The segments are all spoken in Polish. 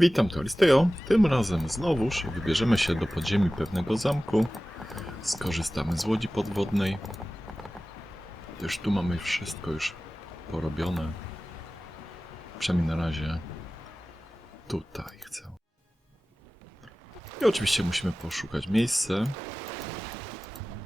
Witam, to Listeo. Tym razem znowuż wybierzemy się do podziemi pewnego zamku. Skorzystamy z łodzi podwodnej. Już tu mamy wszystko już porobione. Przynajmniej na razie tutaj chcę. I oczywiście musimy poszukać miejsca,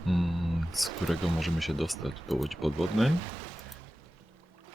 mm, z którego możemy się dostać do łodzi podwodnej.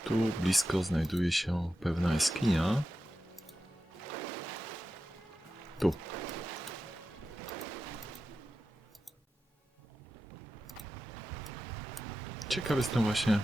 Tu blisko znajduje się pewna jaskinia. Tu. Ciekawy jestem właśnie,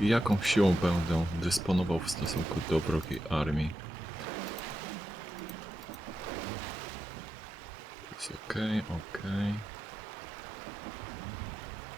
jaką siłą będę dysponował w stosunku do wrogiej armii. Jest.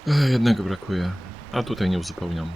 Ech, Jednego brakuje, a tutaj nie uzupełniam,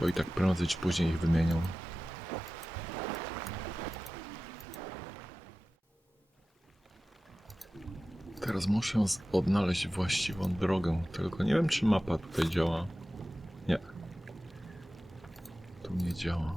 bo i tak prędzej czy później ich wymienią. Teraz muszę odnaleźć właściwą drogę, tylko nie wiem czy mapa tutaj działa. Nie. Tu nie działa.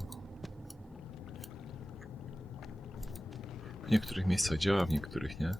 W niektórych miejscach działa, w niektórych nie.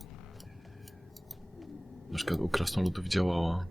Na przykład u krasnoludów działała.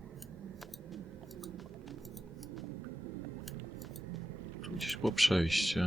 Tu gdzieś było przejście.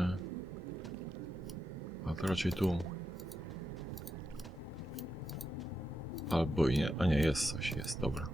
A to raczej tu. Albo i nie. A nie, jest coś, jest, dobra.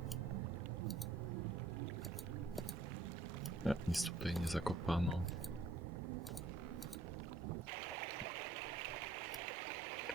Nie, nic tutaj nie zakopano.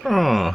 A,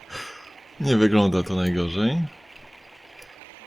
nie wygląda to najgorzej.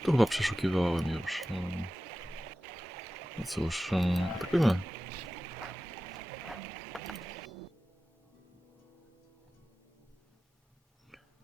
Tu chyba przeszukiwałem już. mm. No cóż, mm, atakujmy.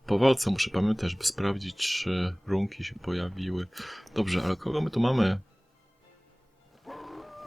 Po walce muszę pamiętać, by sprawdzić, czy runki się pojawiły. Dobrze, ale kogo my tu mamy?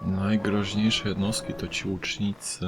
Najgroźniejsze jednostki to ci łucznicy.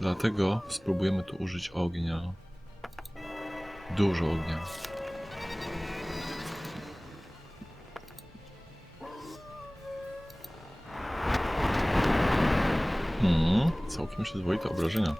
Dlatego spróbujemy tu użyć ognia. Dużo ognia. Hmm, całkiem przyzwoite obrażenia.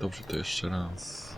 Dobrze, to jeszcze raz.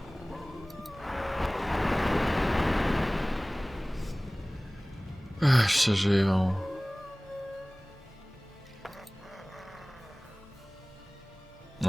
Ech, Jeszcze żyją.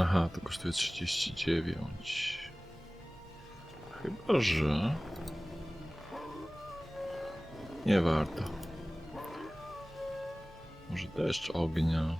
Aha, to kosztuje 39. Chyba, że... Nie warto. Może deszcz ognia.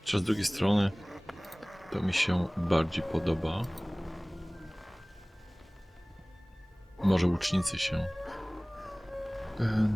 Chociaż z drugiej strony to mi się bardziej podoba. Może łucznicy się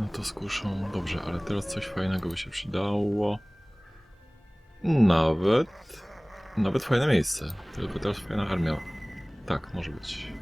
No to skuszą. Dobrze, ale teraz coś fajnego by się przydało. Nawet. Nawet fajne miejsce. Tylko teraz fajna armia. Tak, może być.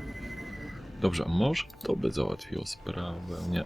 Dobrze, może to by załatwiło sprawę? Nie.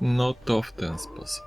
No to w ten sposób.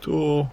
Tu.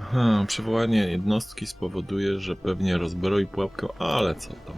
Aha, przywołanie jednostki spowoduje, że pewnie rozbroi pułapkę, ale co tam.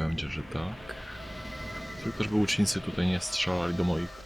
Będzie, że tak. Tylko żeby łucznicy tutaj nie strzelali do moich.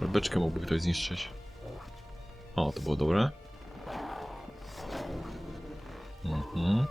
Beczkę mógłby ktoś zniszczyć. O, to było dobre. Mhm.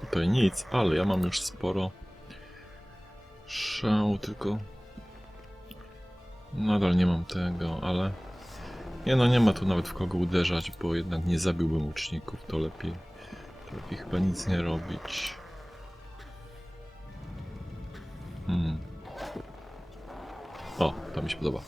Tutaj nic, ale ja mam już sporo szału, tylko nadal nie mam tego, ale nie no, nie ma tu nawet w kogo uderzać, bo jednak nie zabiłbym łuczników, to lepiej, to lepiej chyba nic nie robić. Hmm. O, to mi się podoba.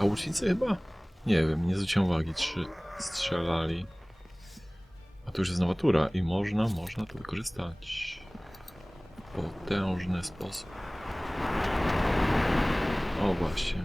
A łucznicy chyba? Nie wiem, nie zwróciłem uwagi, czy strzelali. A tu już jest nowatura i można, można to wykorzystać. W potężny sposób. O właśnie.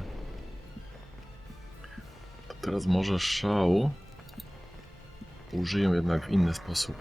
To teraz może szału użyję jednak w inny sposób.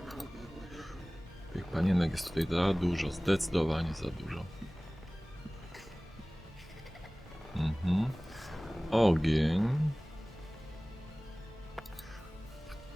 Tych panienek jest tutaj za dużo, zdecydowanie za dużo. Mhm. Ogień.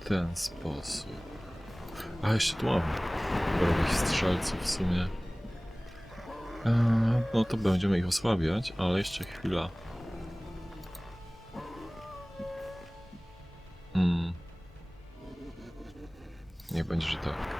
W ten sposób. A jeszcze tu mam wrogich strzelców w sumie. Eee, no to będziemy ich osłabiać, ale jeszcze chwila. Będzie, że tak.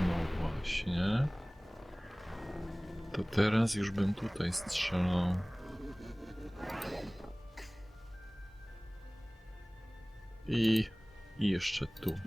No właśnie. To teraz już bym tutaj strzelał. I, i jeszcze tu.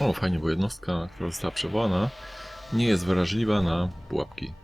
O, fajnie, bo jednostka, która została przywołana, nie jest wrażliwa na pułapki.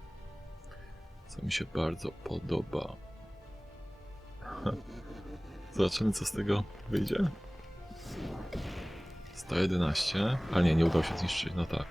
Co mi się bardzo podoba. Zobaczymy, co z tego wyjdzie. 111, ale nie, nie udało się zniszczyć, no tak.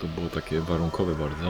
To było takie warunkowe bardzo.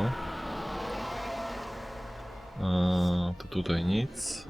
Eee, to tutaj nic.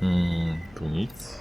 Hmm, tu nic.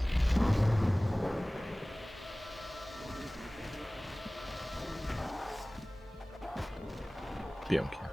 Pięknie.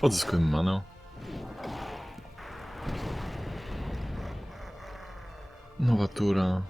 Odzyskujemy manę. Nowa tura.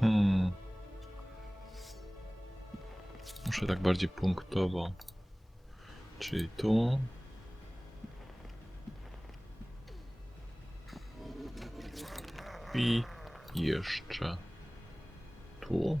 Hmm. Muszę tak bardziej punktowo. Czyli tu. I jeszcze tu.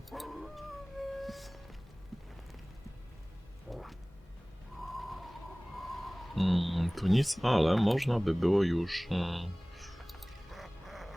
Tu nic, ale można by było już mm,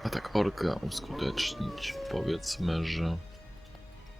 atak orka uskutecznić. Powiedzmy, że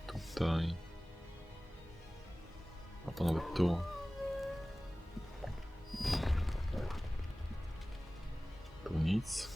tutaj. A to nawet tu. Tu nic.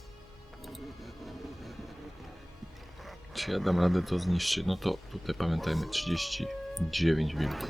Czy ja dam radę to zniszczyć? No to tutaj pamiętajmy 39 wilków.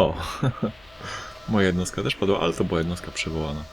O! Moja jednostka też padła, ale to była jednostka przywołana.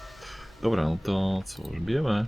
Dobra, no to już bijemy?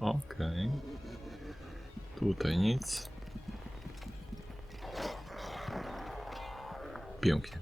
Okej. Tutaj nic. Pięknie.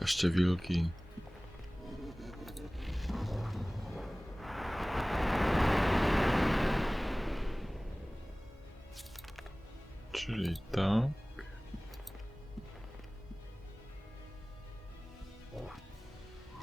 Jeszcze wilki. Czyli tak.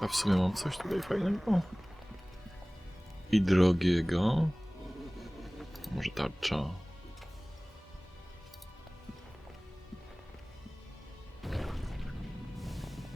A w sumie mam coś tutaj fajnego. I drogiego. Może tarcza.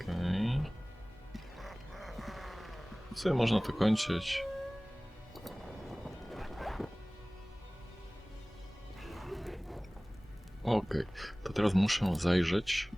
Okej. W sumie można to kończyć. Okej, to teraz muszę zajrzeć.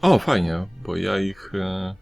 O, fajnie, bo ja ich e,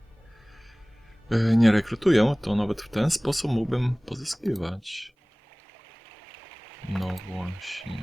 e, nie rekrutuję, to nawet w ten sposób mógłbym pozyskiwać. No właśnie.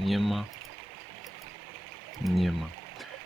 Nie ma. Nie ma.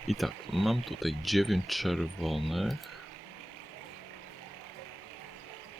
I tak, mam tutaj 9 czerwonych.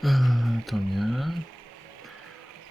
Eee, to nie.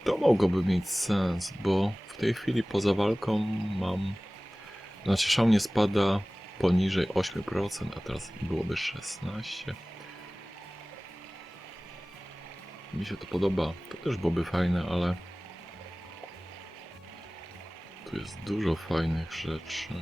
To mogłoby mieć sens, bo w tej chwili poza walką mam... Znaczy szał nie spada poniżej 8%, a teraz byłoby 16%. Mi się to podoba. To też byłoby fajne, ale... Tu jest dużo fajnych rzeczy.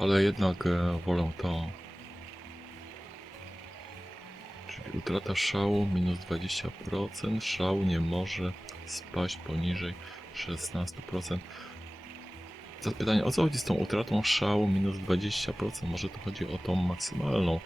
Ale jednak e, wolę to. Utrata szału minus 20%. Szał nie może spaść poniżej 16%. Zapytanie, o co chodzi z tą utratą szału minus 20%? Może to chodzi o tą maksymalną.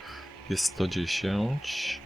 Jest 110.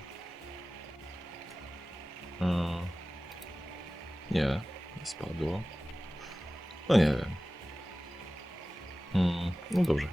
E, nie, nie spadło. No nie wiem. Hmm, no dobrze.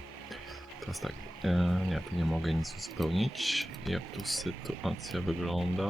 Teraz tak. E, nie, tu nie mogę nic uzupełnić. Jak tu sytuacja wygląda?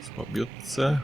Słabiutce.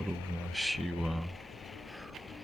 Równa siła.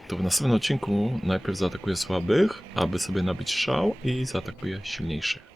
To w następnym odcinku najpierw zaatakuję słabych, aby sobie nabić szał i zaatakuję silniejszych.